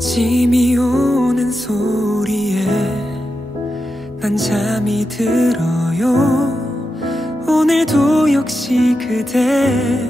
아침이 오는 소리에 난 잠이 들어요. 오늘도 역시 그대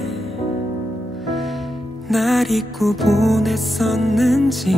날 잊고 보냈었는지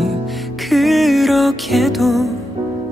그렇게도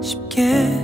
쉽게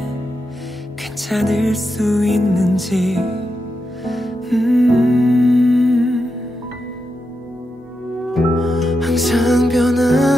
괜찮을 수 있는지. 음. 항상 변함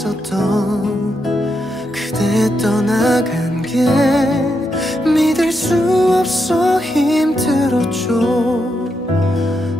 이 없었던 그대 떠나간 게 믿을 수 없어 힘들었죠.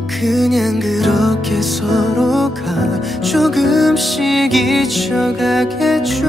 그냥 그렇게 서로가 조금씩 잊혀가겠죠.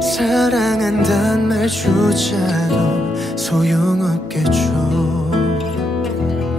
사랑한단 말조차도 소용없겠죠.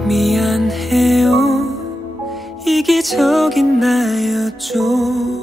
미안해요. 이기적인 나였죠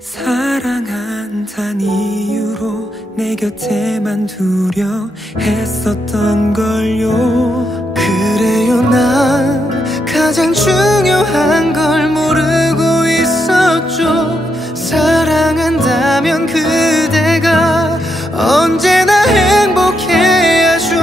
사랑한다는 이유로 내 곁에만 두려 했었던 걸요. 그래요 난 가장 중요한 걸 모르고 있었죠. 사랑한다면 그대가 언제나 행복해야죠.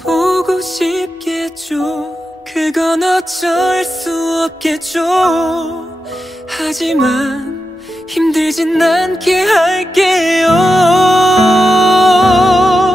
보고 싶겠죠 그건 어쩔 수 없겠죠. 하지만 힘들진 않게 할게요.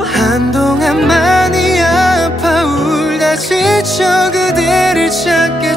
한동안 많이 아파 울다 지쳐 그대를 찾겠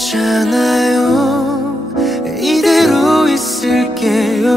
괜찮아요. 이대로 있을게요.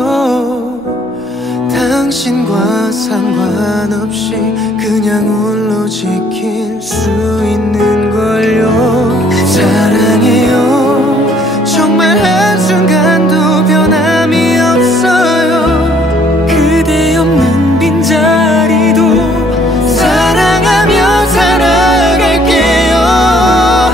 당신과 상관없이 그냥 홀로 지킬 수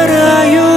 стараюсь